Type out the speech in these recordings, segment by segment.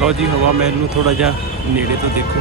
ਲਓ ਜੀ ਹਵਾ ਮਹਿਲ ਨੂੰ ਥੋੜਾ ਜਿਹਾ ਨੇੜੇ ਤੋਂ ਦੇਖੋ।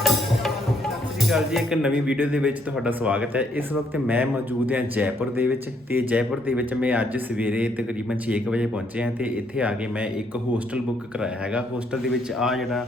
ਸਤਿ ਸ਼੍ਰੀ ਅਕਾਲ ਜੀ, ਇੱਕ ਨਵੀਂ ਵੀਡੀਓ ਦੇ ਵਿੱਚ ਤੁਹਾਡਾ ਸਵਾਗਤ ਹੈ। ਇਸ ਵਕਤ ਮੈਂ ਮੌਜੂਦ ਹਾਂ ਜੈਪੁਰ ਦੇ ਵਿੱਚ ਤੇ ਜੈਪੁਰ ਦੇ ਵਿੱਚ ਮੈਂ ਅੱਜ ਸਵੇਰੇ ਤਕਰੀਬਨ 6 ਕੁ ਵਜੇ ਪਹੁੰਚੇ ਹਾਂ ਤੇ ਇੱਥੇ ਆ ਕੇ ਮੈਂ ਇੱਕ ਹੋਸਟਲ ਬੁੱਕ ਕਰਾਇਆ ਹੈਗਾ। ਹੋਸਟਲ ਦੇ ਵਿੱਚ ਆ ਜਿਹੜਾ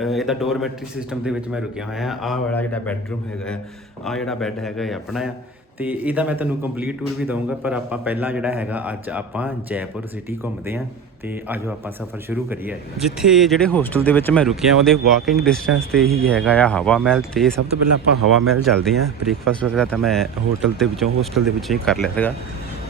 ਇਹਦਾ ਡੋਰਮੈਟਰੀ ਸਿਸਟਮ ਦੇ ਵਿੱਚ ਮੈਂ ਰੁਕਿਆ ਹੋਇਆ ਹਾਂ। ਆਹ ਵਾਲਾ ਜਿਹੜਾ ਬੈੱਡਰੂਮ ਹੈਗਾ ਆ ਜਿਹੜਾ ਬੈੱਡ ਹੈਗਾ ਇਹ ਆਪਣਾ ਆ। ਤੇ ਇਹਦਾ ਮੈਂ ਤੁਹਾਨੂੰ ਕੰਪਲੀਟ ਟੂਰ ਵੀ ਦਊਂਗਾ ਪਰ ਆਪਾਂ ਪਹਿਲਾਂ ਜਿਹੜਾ ਹੈਗਾ ਅੱਜ ਆਪਾਂ ਜੈਪੁਰ ਸਿਟੀ ਘੁੰਮਦੇ ਆਂ ਤੇ ਆਜੋ ਆਪਾਂ ਸਫ਼ਰ ਸ਼ੁਰੂ ਕਰੀਏ ਜਿੱਥੇ ਜਿਹੜੇ ਹੋਸਟਲ ਦੇ ਵਿੱਚ ਮੈਂ ਰੁਕਿਆ ਉਹਦੇ ਵਾਕਿੰਗ ਡਿਸਟੈਂਸ ਤੇ ਹੀ ਹੈਗਾ ਆ ਹਵਾ ਮਹਿਲ ਤੇ ਸਭ ਤੋਂ ਪਹਿਲਾਂ ਆਪਾਂ ਹਵਾ ਮਹਿਲ ਚੱਲਦੇ ਆਂ। ਬ੍ਰੇਕਫਾਸਟ ਵਗੈਰਾ ਤਾਂ ਮੈਂ ਹੋਟਲ ਦੇ ਵਿੱਚੋਂ ਹੋਸਟਲ ਦੇ ਵਿੱਚੋਂ ਹੀ ਕਰ ਲਿਆ ਸੀਗਾ।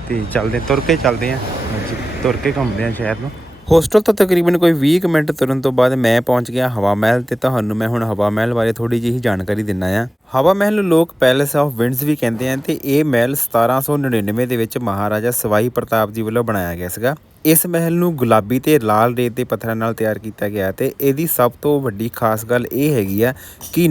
ਤੇ ਚੱਲਦੇ ਤੁਰ ਕੇ ਚੱਲਦੇ ਆਂ। ਹਾਂਜੀ, ਤੁਰ ਕੇ ਘੁੰਮਦੇ ਆਂ ਸ਼ਹਿਰ ਨੂੰ। ਹੋਸਟਲ ਤੋਂ ਤਕਰੀਬਨ ਕੋਈ 20 ਕੁ ਮਿੰਟ ਤੁਰਨ ਤੋਂ ਬਾਅਦ ਮੈਂ ਪਹੁੰਚ ਗਿਆ ਹਵਾ ਮਹਿਲ ਤੇ ਤੁਹਾਨੂੰ ਮੈਂ ਹੁਣ ਹਵਾ ਮਹਿਲ ਬਾਰੇ ਥੋੜੀ ਜਿਹੀ ਜਾਣਕਾਰੀ ਦਿੰਨਾ ਆ। ਹਵਾ ਮਹਿਲ ਨੂੰ ਲੋਕ ਪੈਲੇਸ ਆਫ ਵਿੰਡਸ ਵੀ ਕਹਿੰਦੇ ਆ ਤੇ ਇਹ ਮਹਿਲ 1799 ਦੇ ਵਿੱਚ ਮਹਾਰਾਜਾ ਸਵਾਈ ਪ੍ਰਤਾਪ ਜੀ ਵੱਲੋਂ ਬਣਾਇਆ ਗਿਆ ਸੀਗਾ। ਇਸ ਮਹਿਲ ਨੂੰ ਗੁਲਾਬੀ ਤੇ ਲਾਲ ਰੇਤ ਦੇ ਪੱਥਰਾਂ ਨਾਲ ਤਿਆਰ ਕੀਤਾ ਗਿਆ ਤੇ ਇਹਦੀ ਸਭ ਤੋਂ ਵੱਡੀ ਖਾਸ ਗੱਲ ਇਹ ਹੈਗੀ ਆ ਕਿ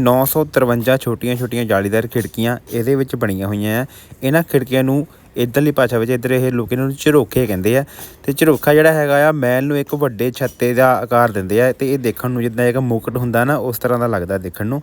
953 ਛੋਟੀਆਂ-ਛੋਟੀਆਂ ਜਾਲੀਦਾਰ ਖਿੜਕੀਆਂ ਇਹਦੇ ਵਿੱਚ ਬਣੀਆਂ ਹੋਈਆਂ ਆ। ਇਹਨਾਂ ਖਿੜਕੀਆਂ ਨੂੰ ਇਧਰਲੀ ਭਾਸ਼ਾ ਵਿੱਚ ਇਧਰ ਇਹ ਲੋਕ ਇਹਨਾਂ ਨੂੰ ਝਰੋਖੇ ਕਹਿੰਦੇ ਆ। ਤੇ ਝਰੋਖਾ ਜਿਹੜਾ ਹੈਗਾ ਆ ਮਹਿਲ ਨੂੰ ਇੱਕ ਵੱਡੇ ਛੱਤੇ ਦਾ ਆਕਾਰ ਦਿੰਦੇ ਆ ਤੇ ਇਹ ਦੇਖਣ ਨੂੰ ਜਿੱਦਾਂ ਇੱਕ ਮੁਕਟ ਹੁੰਦਾ ਨਾ, ਉਸ ਤਰ੍ਹਾਂ ਦਾ ਲੱਗਦਾ ਦੇਖਣ ਨੂੰ।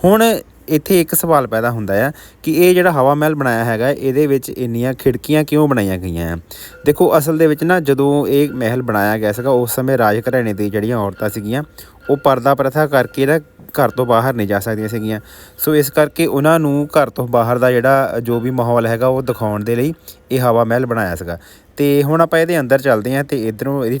ਹੁਣ ਇੱਥੇ ਇੱਕ ਸਵਾਲ ਪੈਦਾ ਹੁੰਦਾ ਆ ਕਿ ਇਹ ਜਿਹੜਾ ਹਵਾ ਮਹਿਲ ਬਣਾਇਆ ਹੈਗਾ, ਇਹਦੇ ਵਿੱਚ ਇੰਨੀਆਂ ਖਿੜਕੀਆਂ ਕਿਉਂ ਬਣਾਈਆਂ ਗਈਆਂ ਆ? ਦੇਖੋ, ਅਸਲ ਦੇ ਵਿੱਚ ਨਾ ਜਦੋਂ ਇਹ ਮਹਿਲ ਬਣਾਇਆ ਗਿਆ ਸੀਗਾ, ਉਸ ਸਮੇਂ ਰਾਜ ਘਰਾਣੇ ਦੀ ਜਿਹੜੀਆਂ ਔਰਤਾਂ ਸੀਗੀਆਂ ਉਹ ਪਰਦਾ ਪ੍ਰਥਾ ਕਰਕੇ ਨਾ ਘਰ ਤੋਂ ਬਾਹਰ ਨਹੀਂ ਜਾ ਸਕਦੀਆਂ ਸੀਗੀਆਂ। ਸੋ ਇਸ ਕਰਕੇ ਉਹਨਾਂ ਨੂੰ ਘਰ ਤੋਂ ਬਾਹਰ ਦਾ ਜਿਹੜਾ ਜੋ ਵੀ ਮਾਹੌਲ ਹੈਗਾ ਉਹ ਦਿਖਾਉਣ ਦੇ ਲਈ ਇਹ ਹਵਾ ਮਹਿਲ ਬਣਾਇਆ ਸੀਗਾ। ਤੇ ਹੁਣ ਆਪਾਂ ਇਹਦੇ ਅੰਦਰ ਚੱਲਦੇ ਹਾਂ ਤੇ ਇਧਰੋਂ ਇਹਦੀ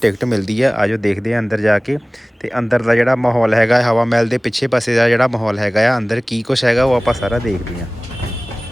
ਟਿਕਟ ਮਿਲਦੀ ਆ। ਆਜੋ ਦੇਖਦੇ ਆ ਅੰਦਰ ਜਾ ਕੇ। ਤੇ ਅੰਦਰ ਦਾ ਜਿਹੜਾ ਮਾਹੌਲ ਹੈਗਾ, ਹਵਾ ਮਹਿਲ ਦੇ ਪਿੱਛੇ ਪਾਸੇ ਦਾ ਜਿਹੜਾ ਮਾਹੌਲ ਹੈਗਾ ਆ, ਅੰਦਰ ਕੀ ਕੁਝ ਹੈਗਾ ਉਹ ਆਪਾਂ ਸਾਰਾ ਦੇਖਦੇ ਆ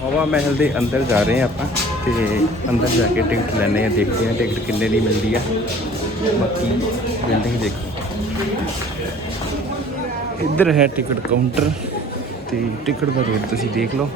ਹਵਾ ਮਹਿਲ ਦੇ ਅੰਦਰ ਜਾ ਰਹੇ ਆ ਆਪਾਂ ਤੇ ਅੰਦਰ ਜਾ ਕੇ ਟਿਕਟ ਲੈਣੇ ਆ ਦੇਖਦੇ ਆ ਟਿਕਟ ਕਿੰਨੇ ਦੀ ਮਿਲਦੀ ਆ। ਬਾਕੀ ਬਿਲਡਿੰਗ ਦੇਖੋ। ਇੱਧਰ ਹੈ ਟਿਕਟ ਕਾਊਂਟਰ ਤੇ ਟਿਕਟ ਦਾ ਰੇਟ ਤੁਸੀਂ ਦੇਖ ਲਓ।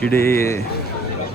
ਜਿਹੜੇ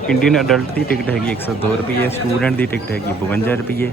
ਇੰਡੀਅਨ ਅਡਲਟ ਦੀ ਟਿਕਟ ਹੈਗੀ 102 ਰੁਪਏ ਸਟੂਡੈਂਟ ਦੀ ਟਿਕਟ ਹੈਗੀ 52 ਰੁਪਏ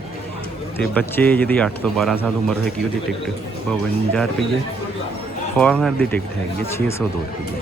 ਤੇ ਬੱਚੇ ਜਿਹਦੀ 8 ਤੋਂ 12 ਸਾਲ ਉਮਰ ਹੈਗੀ ਉਹਦੀ ਟਿਕਟ 52 ਰੁਪਏ ਫੋਰਨਰ ਦੀ ਟਿਕਟ ਹੈਗੀ ਹੈ 602 ਰੁਪਏ।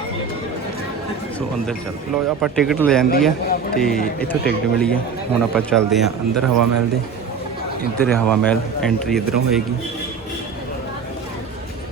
ਸੋ ਅੰਦਰ ਚੱਲ ਲੋ ਆਪਾਂ ਟਿਕਟ ਲੈ ਜਾਂਦੀ ਆ ਤੇ ਇੱਥੋਂ ਟਿਕਟ ਮਿਲੀ ਹੈ। ਹੁਣ ਆਪਾਂ ਚੱਲਦੇ ਆ ਅੰਦਰ ਹਵਾ ਮਹਿਲ ਦੇ। ਇੱਧਰ ਹੈ ਹਵਾ ਮਹਿਲ ਐਂਟਰੀ ਇਧਰੋਂ ਹੋਏਗੀ।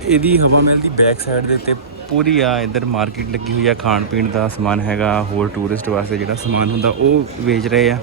ਇਹਦੀ ਹਵਾ ਮਹਿਲ ਦੀ ਬੈਕ ਸਾਈਡ ਦੇ ਉੱਤੇ ਪੂਰੀ ਆ ਇੱਧਰ ਮਾਰਕੀਟ ਲੱਗੀ ਹੋਈ ਆ ਖਾਣ ਪੀਣ ਦਾ ਸਮਾਨ ਹੈਗਾ, ਹੋਰ ਟੂਰਿਸਟ ਵਾਸਤੇ ਜਿਹੜਾ ਸਮਾਨ ਹੁੰਦਾ, ਉਹ ਵੇਚ ਰਹੇ ਆ।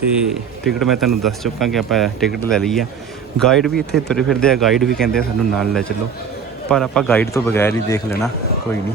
ਤੇ ਟਿਕਟ ਮੈਂ ਤੁਹਾਨੂੰ ਦੱਸ ਚੁੱਕਾ ਕਿ ਆਪਾਂ ਟਿਕਟ ਲੈ ਲਈ ਆ। ਗਾਈਡ ਵੀ ਇੱਥੇ ਤੁਰੇ ਫਿਰਦੇ ਆ ਗਾਈਡ ਵੀ ਕਹਿੰਦੇ ਆ ਸਾਨੂੰ ਨਾਲ ਲੈ ਚੱਲੋ। ਪਰ ਆਪਾਂ ਗਾਈਡ ਤੋਂ ਬਗੈਰ ਹੀ ਦੇਖ ਲੈਣਾ, ਕੋਈ ਨਹੀਂ।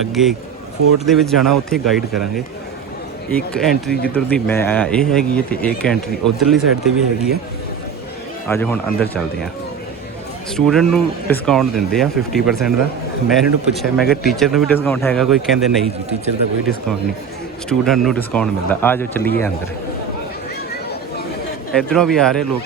ਅੱਗੇ ਫੋਰਟ ਦੇ ਵਿੱਚ ਜਾਣਾ, ਉੱਥੇ ਗਾਈਡ ਕਰਾਂਗੇ। ਇੱਕ ਐਂਟਰੀ ਜਿੱਧਰ ਦੀ ਮੈਂ ਆਇਆ, ਇਹ ਹੈਗੀ ਹੈ ਤੇ ਇੱਕ ਐਂਟਰੀ ਉਧਰਲੀ ਸਾਈਡ ਤੇ ਵੀ ਹੈਗੀ ਹੈ ਅੱਜ ਹੁਣ ਅੰਦਰ ਚੱਲਦੇ ਆ ਸਟੂਡੈਂਟ ਨੂੰ ਡਿਸਕਾਊਂਟ ਦਿੰਦੇ ਆ 50% ਦਾ। ਮੈਂ ਇਹਨਾਂ ਨੂੰ ਪੁੱਛਿਆ, ਮੈਂ ਕਿਹਾ ਟੀਚਰ ਨੂੰ ਵੀ ਡਿਸਕਾਊਂਟ ਹੈਗਾ? ਕੋਈ ਕਹਿੰਦੇ ਨਹੀਂ ਜੀ ਟੀਚਰ ਦਾ ਕੋਈ ਡਿਸਕਾਊਂਟ ਨਹੀਂ। ਸਟੂਡੈਂਟ ਨੂੰ ਡਿਸਕਾਊਂਟ ਮਿਲਦਾ। ਆ ਜਾਓ, ਚੱਲੀਏ ਅੰਦਰ। ਇਧਰੋਂ ਵੀ ਆ ਰਹੇ ਲੋਕ।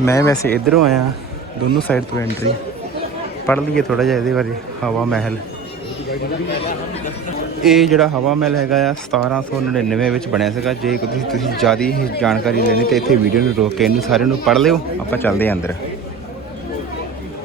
ਮੈਂ ਵੈਸੇ ਇਧਰੋਂ ਆਇਆ, ਦੋਨੋਂ ਸਾਈਡ ਤੋਂ ਐਂਟਰੀ ਪੜ੍ਹ ਲਈਏ ਥੋੜਾ ਜਿਹਾ ਇਹਦੇ ਬਾਰੇ, ਹਵਾ ਮਹਿਲ। ਇਹ ਜਿਹੜਾ ਹਵਾ ਮਹਿਲ ਹੈਗਾ ਆ 1799 ਵਿੱਚ ਬਣਿਆ ਸੀਗਾ। ਜੇ ਤੁਸੀਂ ਤੁਸੀਂ ਜ਼ਿਆਦਾ ਜਾਣਕਾਰੀ ਲੈਣੀ ਤੇ ਇੱਥੇ ਵੀਡੀਓ ਨੂੰ ਰੋਕ ਕੇ ਇਹਨੂੰ ਸਾਰਿਆਂ ਨੂੰ ਪੜ੍ਹ ਲਿਓ। ਆਪਾਂ ਚੱਲਦੇ ਹਾਂ ਅੰਦਰ।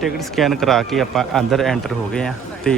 ਟਿਕਟ ਸਕੈਨ ਕਰਾ ਕੇ ਆਪਾਂ ਅੰਦਰ ਐਂਟਰ ਹੋ ਗਏ ਆ ਤੇ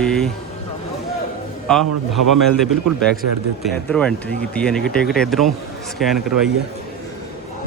ਆ ਹੁਣ ਹਵਾ ਮਹਿਲ ਦੇ ਬਿਲਕੁਲ ਬੈਕ ਸਾਈਡ ਦੇ ਉੱਤੇ ਇਧਰੋਂ ਐਂਟਰੀ ਕੀਤੀ ਹੈ ਯਾਨੀ ਕਿ ਟਿਕਟ ਇਧਰੋਂ ਸਕੈਨ ਕਰਵਾਈ ਹੈ।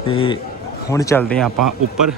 ਤੇ ਹੁਣ ਚੱਲਦੇ ਆ ਆਪਾਂ ਉੱਪਰ।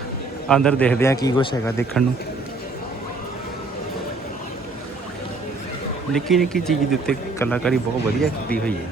ਅੰਦਰ ਦੇਖਦੇ ਆ ਕੀ ਕੁਛ ਹੈਗਾ ਦੇਖਣ ਨੂੰ। ਨਿੱਕੀ ਨਿੱਕੀ ਚੀਜ਼ ਦੇ ਉੱਤੇ ਕਲਾਕਾਰੀ ਬਹੁਤ ਵਧੀਆ ਕੀਤੀ ਹੋਈ ਹੈ।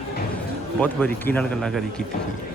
ਬਹੁਤ ਬਰੀਕੀ ਨਾਲ ਕਲਾਕਾਰੀ ਕੀਤੀ ਹੋਈ ਹੈ।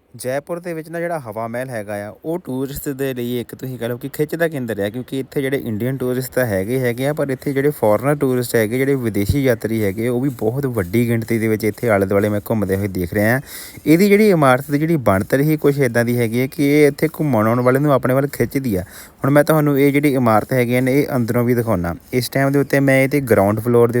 ਜੈਪੁਰ ਦੇ ਵਿੱਚ ਨਾ ਜਿਹੜਾ ਹਵਾ ਮਹਿਲ ਹੈਗਾ ਆ, ਉਹ ਟੂਰਿਸਟ ਦੇ ਲਈ ਇੱਕ ਤੁਸੀਂ ਕਹ ਲਓ ਕਿ ਖਿੱਚ ਦਾ ਕੇਂਦਰ ਹੈ ਕਿਉਂਕਿ ਇੱਥੇ ਜਿਹੜੇ ਇੰਡੀਅਨ ਟੂਰਿਸਟ ਤਾਂ ਹੈਗੇ ਹੈਗੇ ਆ, ਪਰ ਇੱਥੇ ਜਿਹੜੇ ਫੋਰਨਰ ਟੂਰਿਸਟ ਹੈਗੇ, ਜਿਹੜੇ ਵਿਦੇਸ਼ੀ ਯਾਤਰੀ ਹੈਗੇ, ਉਹ ਵੀ ਬਹੁਤ ਵੱਡੀ ਗਿਣਤੀ ਦੇ ਵਿੱਚ ਇੱਥੇ ਆਲੇ ਦੁਆਲੇ ਮੈਂ ਘੁੰਮਦੇ ਹੋਏ ਦੇਖ ਰਿਹਾ ਇਹਦੀ ਜਿਹੜੀ ਇਮਾਰਤ ਦੀ ਜਿਹੜੀ ਬਣਤਰ ਹੀ ਕੁਝ ਇਦਾਂ ਦੀ ਹੈਗੀ ਹੈ ਕਿ ਇਹ ਇੱਥੇ ਘੁੰਮਣ ਆਉਣ ਵਾਲੇ ਨੂੰ ਆਪਣੇ ਵੱਲ ਖਿੱਚਦੀ ਆ। ਹੁਣ ਮੈਂ ਤੁਹਾਨੂੰ ਇਹ ਜਿਹੜੀ ਇਮਾਰਤ ਹੈਗੀ ਨੇ, ਇਹ ਅੰਦਰੋਂ ਵੀ ਦਿਖਾਉਣਾ ਇਸ ਟਾਈਮ ਦੇ ਉੱਤੇ ਮੈਂ ਇਹਦੇ ਗਰਾਊਂਡ ਫਲੋਰ ਦੇ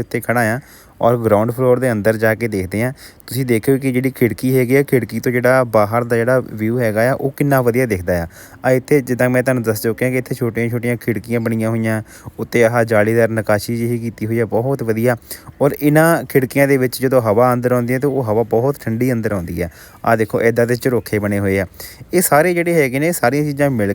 ਉੱਤੇ ਖੜਾ ਆ। ਔਰ ਗਰਾਊਂਡ ਫਲੋਰ ਦੇ ਅੰਦਰ ਜਾ ਕੇ ਦੇਖਦੇ ਹਾਂ। ਤੁਸੀਂ ਦੇਖਿਓ ਕਿ ਜਿਹੜੀ ਖਿੜਕੀ ਹੈਗੀ ਆ, ਖਿੜਕੀ ਤੋਂ ਜਿਹੜਾ ਬਾਹਰ ਦਾ ਜਿਹੜਾ ਵਿਊ ਹੈਗਾ ਆ, ਉਹ ਕਿੰਨਾ ਵਧੀਆ ਦਿਖਦਾ ਆ। ਆ ਇੱਥੇ ਜਿੱਦਾਂ ਮੈਂ ਤੁਹਾਨੂੰ ਦੱਸ ਚੁੱਕਿਆ ਕਿ ਇੱਥੇ ਛੋਟੀਆਂ ਛੋਟੀਆਂ ਖਿੜਕੀਆਂ ਬਣੀਆਂ ਹੋਈਆਂ, ਉੱਤੇ ਆਹ ਜਾਲੀਦਾਰ ਨਕਾਸ਼ੀ ਜਿਹੀ ਕੀਤੀ ਹੋਈ ਆ, ਬਹੁਤ ਵਧੀਆ। ਔਰ ਇਹਨਾਂ ਖਿੜਕੀਆਂ ਦੇ ਵਿੱਚ ਜਦੋਂ ਹਵਾ ਅੰਦਰ ਆਉਂਦੀ ਹੈ ਤਾਂ ਉਹ ਹਵਾ ਬਹੁਤ ਠੰਡੀ ਅੰਦਰ ਆਉਂਦੀ ਆ। ਆ ਦੇਖੋ ਇਦਾਂ ਦੇ ਝਰੋਖੇ ਬਣੇ ਹੋਏ ਆ। ਇਹ ਸਾਰੇ ਜਿਹੜੇ ਹੈਗੇ ਨੇ, ਸਾਰੀਆਂ ਚੀਜ਼ਾਂ ਮਿਲ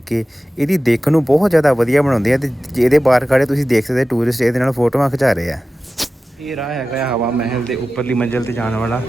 ਕੇ ਇਹਦੀ ਦੇਖਣ ਨੂੰ ਬਹੁਤ ਜ਼ਿਆਦਾ ਵਧੀਆ ਬਣਾਉਂਦੇ ਆ, ਤੇ ਜੇ ਇਹਦੇ ਬਾਹਰ ਖੜੇ ਤੁਸੀਂ ਦੇਖ ਸਕਦੇ ਟੂਰਿਸਟ ਇਹਦੇ ਨਾਲ ਫੋਟੋਆਂ ਖਿਚਾ ਰਹੇ ਆ। ਇਹ ਰਾਹ ਹੈਗਾ ਆ ਹਵਾ ਮਹਿਲ ਦੇ ਉੱਪਰਲੀ ਮੰਜ਼ਿਲ ਤੇ ਜਾਣ ਵਾਲਾ।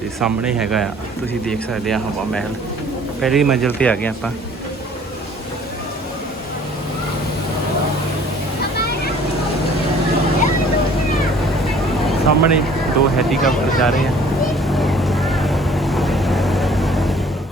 ਤੇ ਸਾਹਮਣੇ ਹੈਗਾ ਆ, ਤੁਸੀਂ ਦੇਖ ਸਕਦੇ ਆ ਹਵਾ ਮਹਿਲ। ਪਹਿਲੀ ਮੰਜ਼ਿਲ ਤੇ ਆ ਗਏ ਆਪਾਂ। ਸਾਹਮਣੇ ਦੋ ਹੈਲੀਕਾਪਟਰ ਜਾ ਰਹੇ ਆ।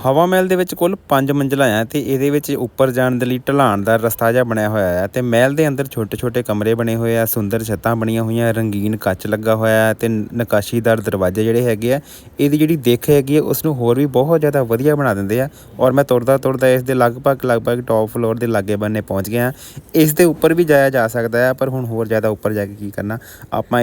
ਹਵਾ ਮਹਿਲ ਦੇ ਵਿੱਚ ਕੁੱਲ 5 ਮੰਜ਼ਿਲਾਂ ਆ ਤੇ ਇਹਦੇ ਵਿੱਚ ਉੱਪਰ ਜਾਣ ਦੇ ਲਈ ਢਲਾਣ ਦਾ ਰਸਤਾ ਜਿਹਾ ਬਣਿਆ ਹੋਇਆ ਆ ਤੇ ਮਹਿਲ ਦੇ ਅੰਦਰ ਛੋਟੇ-ਛੋਟੇ ਕਮਰੇ ਬਣੇ ਹੋਏ ਆ, ਸੁੰਦਰ ਛੱਤਾਂ ਬਣੀਆਂ ਹੋਈਆਂ, ਰੰਗੀਨ ਕੱਚ ਲੱਗਾ ਹੋਇਆ ਹੈ ਤੇ ਨਕਾਸ਼ੀਦਾਰ ਦਰਵਾਜ਼ੇ ਜਿਹੜੇ ਹੈਗੇ ਆ, ਇਹਦੀ ਜਿਹੜੀ ਦਿੱਖ ਹੈਗੀ ਆ ਉਸ ਨੂੰ ਹੋਰ ਵੀ ਬਹੁਤ ਜ਼ਿਆਦਾ ਵਧੀਆ ਬਣਾ ਦਿੰਦੇ ਆ ਔਰ ਮੈਂ ਤੁਰਦਾ ਤੁਰਦਾ ਇਸ ਦੇ ਲਗਭਗ ਲਗਭਗ ਟੌਪ ਫਲੋਰ ਦੇ ਲਾਗੇ ਬੰਨੇ ਪਹੁੰਚ ਗਿਆ ਇਸ ਦੇ ਉੱਪਰ ਵੀ ਜਾਇਆ ਜਾ ਸਕਦਾ ਹੈ ਪਰ ਹੁਣ ਹੋਰ ਜ਼ਿਆਦਾ ਉੱਪਰ ਜਾ ਕੇ ਕੀ ਕਰਨਾ? ਆਪਾਂ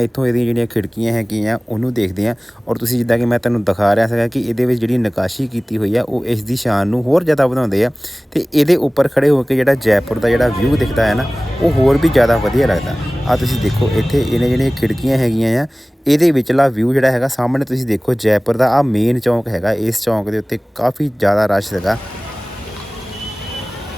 ਇੱਥੋਂ ਇਹਦੀਆਂ ਜਿਹੜੀਆਂ ਖਿੜਕੀਆਂ ਹੈਗੀਆਂ, ਉਹਨੂੰ ਦੇਖਦੇ ਆ ਔਰ ਤੁਸੀਂ ਜਿੱਦਾਂ ਕਿ ਮੈਂ ਤੁਹਾਨੂੰ ਦਿਖਾ ਰਿਹਾ ਸੀਗਾ ਕਿ ਇਹਦੇ ਵਿੱਚ ਜਿਹੜੀ ਨਕਾਸ਼ੀ ਕੀਤੀ ਹੋਈ ਆ ਉਹ ਇਸ ਦੀ ਸ਼ਾਨ ਨੂੰ ਹੋਰ ਜ਼ਿਆਦਾ ਵਧਾਉਂਦੇ ਆ ਤੇ ਇਹਦੇ ਉੱਪਰ ਖੜੇ ਹੋ ਕੇ ਜਿਹੜਾ ਜੈਪੁਰ ਦਾ ਜਿਹੜਾ ਵਿਊ ਦਿਖਦਾ ਹੈ ਨਾ, ਉਹ ਹੋਰ ਵੀ ਜ਼ਿਆਦਾ ਵਧੀਆ ਲੱਗਦਾ। ਆ ਤੁਸੀਂ ਦੇਖੋ, ਇੱਥੇ ਇਹਨੇ ਜਿਹੜੀਆਂ ਖਿੜਕੀਆਂ ਹੈਗੀਆਂ ਆ, ਇਹਦੇ ਵਿਚਲਾ ਵਿਊ ਜਿਹੜਾ ਹੈਗਾ, ਸਾਹਮਣੇ ਤੁਸੀਂ ਦੇਖੋ ਜੈਪੁਰ ਦਾ ਆ ਮੇਨ ਚੌਂਕ ਹੈਗਾ, ਇਸ ਚੌਂਕ ਦੇ ਉੱਤੇ ਕਾਫੀ ਜ਼ਿਆਦਾ ਰਸ਼ ਹੈਗਾ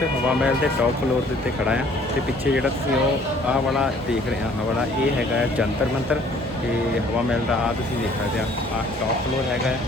ਮੈਂ ਹਵਾ ਮਹਿਲ ਦੇ ਟੌਪ ਫਲੋਰ ਦੇ ਉੱਤੇ ਖੜਾ ਆ ਤੇ ਪਿੱਛੇ ਜਿਹੜਾ ਤੁਸੀਂ ਉਹ ਆਹ ਵਾਲਾ ਦੇਖ ਰਹੇ ਆ ਆਹ ਵਾਲਾ, ਇਹ ਹੈਗਾ ਹੈ ਜੰਤਰ ਮੰਤਰ ਤੇ ਹਵਾ ਮਹਿਲ ਦਾ ਆ ਤੁਸੀਂ ਦੇਖ ਸਕਦੇ ਆ ਆਹ ਟੌਪ ਫਲੋਰ ਹੈਗਾ ਹੈ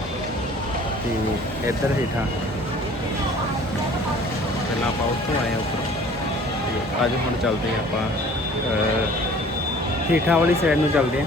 ਤੇ ਇੱਧਰ ਹੇਠਾਂ ਪਹਿਲਾਂ ਆਪਾਂ ਉੱਥੋਂ ਆਏ ਆ ਉੱਪਰ ਤੇ ਅੱਜ ਹੁਣ ਚੱਲਦੇ ਆ ਆਪਾਂ ਹੇਠਾਂ ਵਾਲੀ ਸਾਈਡ ਨੂੰ ਚੱਲਦੇ ਆ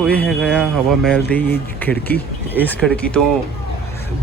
ਸੋ ਇਹ ਹੈਗਾ ਆ ਹਵਾ ਮਹਿਲ ਦੀ ਖਿੜਕੀ। ਇਸ ਖਿੜਕੀ ਤੋਂ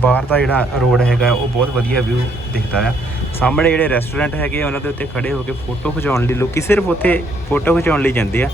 ਬਾਹਰ ਦਾ ਜਿਹੜਾ ਰੋਡ ਹੈਗਾ ਉਹ ਬਹੁਤ ਵਧੀਆ ਵਿਊ ਦਿਖਦਾ ਆ। ਸਾਹਮਣੇ ਜਿਹੜੇ ਰੈਸਟੋਰੈਂਟ ਹੈਗੇ ਆ, ਉਹਨਾਂ ਦੇ ਉੱਤੇ ਖੜੇ ਹੋ ਕੇ ਫੋਟੋ ਖਿਚਾਉਣ ਲਈ ਲੋਕੀ ਸਿਰਫ ਉੱਥੇ ਫੋਟੋ ਖਿਚਾਉਣ ਲਈ ਜਾਂਦੇ ਆ।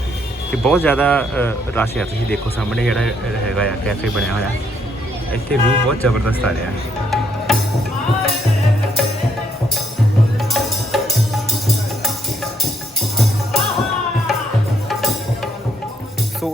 ਤੇ ਬਹੁਤ ਜ਼ਿਆਦਾ ਰਸ਼ ਆ ਤੁਸੀਂ ਦੇਖੋ ਸਾਹਮਣੇ ਜਿਹੜਾ ਹੈਗਾ ਆ ਕੈਫੇ ਬਣਿਆ ਹੋਇਆ। ਇੱਥੇ ਵਿਊ ਬਹੁਤ ਜ਼ਬਰਦਸਤ ਆ ਰਿਹਾ।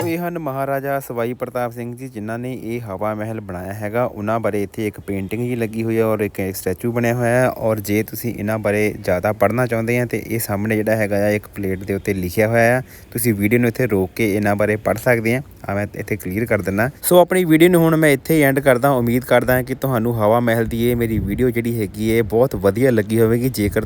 ਇਹ ਹਨ ਮਹਾਰਾਜਾ ਸਵਾਈ ਪ੍ਰਤਾਪ ਸਿੰਘ ਜੀ, ਜਿਨ੍ਹਾਂ ਨੇ ਇਹ ਹਵਾ ਮਹਿਲ ਬਣਾਇਆ ਹੈਗਾ। ਉਹਨਾਂ ਬਾਰੇ ਇੱਥੇ ਇੱਕ ਪੇਂਟਿੰਗ ਜੀ ਲੱਗੀ ਹੋਈ ਹੈ ਔਰ ਇੱਕ ਸਟੈਚੂ ਬਣਿਆ ਹੋਇਆ ਹੈ। ਔਰ ਜੇ ਤੁਸੀਂ ਇਹਨਾਂ ਬਾਰੇ ਜ਼ਿਆਦਾ ਪੜ੍ਹਨਾ ਚਾਹੁੰਦੇ ਆ, ਤੇ ਇਹ ਸਾਹਮਣੇ ਜਿਹੜਾ ਹੈਗਾ ਆ, ਇੱਕ ਪਲੇਟ ਦੇ ਉੱਤੇ ਲਿਖਿਆ ਹੋਇਆ ਹੈ ਤੁਸੀਂ ਵੀਡੀਓ ਨੂੰ ਇੱਥੇ ਰੋਕ ਕੇ ਇਹਨਾਂ ਬਾਰੇ ਪੜ੍ਹ ਸਕਦੇ ਆ। ਆ ਮੈਂ ਇੱਥੇ ਕਲੀਅਰ ਕਰ ਦਿੰਦਾ। ਸੋ ਆਪਣੀ ਵੀਡੀਓ ਨੂੰ ਹੁਣ ਮੈਂ ਇੱਥੇ ਐਂਡ ਕਰਦਾ। ਉਮੀਦ ਕਰਦਾ ਕਿ ਤੁਹਾਨੂੰ ਹਵਾ ਮਹਿਲ ਦੀ ਇਹ ਮੇਰੀ ਵੀਡੀਓ ਜਿਹੜੀ ਹੈਗੀ ਹੈ ਬਹੁਤ ਵਧੀਆ ਲੱਗੀ ਹੋਵੇਗੀ। ਜੇਕਰ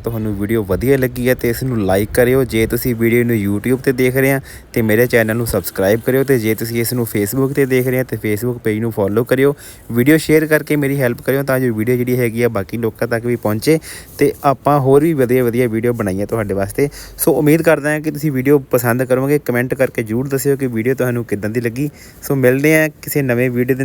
ਤੁਹਾਨੂੰ ਵੀਡੀਓ ਵਧੀਆ ਲੱਗੀ ਹੈ, ਤੇ ਇਸ ਨੂੰ ਲਾਈਕ ਕਰਿਓ। ਜੇ ਤੁਸੀਂ ਵੀਡੀਓ ਨੂੰ YouTube ਤੇ ਦੇਖ ਰਹੇ ਆ, ਤੇ ਮੇਰੇ ਚੈਨਲ ਨੂੰ ਸਬਸਕ੍ਰਾਈਬ ਕਰਿਓ ਤੇ ਜੇ ਤੁਸੀਂ ਇਸ ਨੂੰ ਫੇਸਬੁੱਕ ਤੇ ਦੇਖ ਰਹੇ ਆ ਤੇ ਫੇਸਬੁੱਕ ਪੇਜ ਨੂੰ ਫੋਲੋ ਕਰਿਓ। ਵੀਡੀਓ ਸ਼ੇਅਰ ਕਰਕੇ ਮੇਰੀ ਹੈਲਪ ਕਰਿਓ ਤਾਂ ਜੋ ਵੀਡੀਓ ਜਿਹੜੀ ਹੈਗੀ ਆ ਬਾਕੀ ਲੋਕਾਂ ਤੱਕ ਵੀ ਪਹੁੰਚੇ ਤੇ ਆਪਾਂ ਹੋਰ ਵੀ ਵਧੀਆ ਵਧੀਆ ਵੀਡੀਓ ਬਣਾਈਏ ਤੁਹਾਡੇ ਵਾਸਤੇ। ਸੋ ਉਮੀਦ ਕਰਦਾ ਹਾਂ ਕਿ ਤੁਸੀਂ ਵੀਡੀਓ ਪਸੰਦ ਕਰੋਗੇ। ਕਮੈਂਟ ਕਰਕੇ ਜਰੂਰ ਦੱਸਿਓ ਕਿ ਵੀਡੀਓ ਤੁਹਾਨੂੰ ਕਿੱਦਾਂ ਦੀ ਲੱਗੀ। ਸੋ ਮਿਲਦੇ ਹਾਂ ਕਿਸੇ ਨਵੇਂ ਵੀਡੀਓ ਦੇ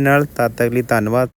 ਨਾਲ। ਤਦ ਤੱਕ ਲਈ ਧੰਨਵਾਦ।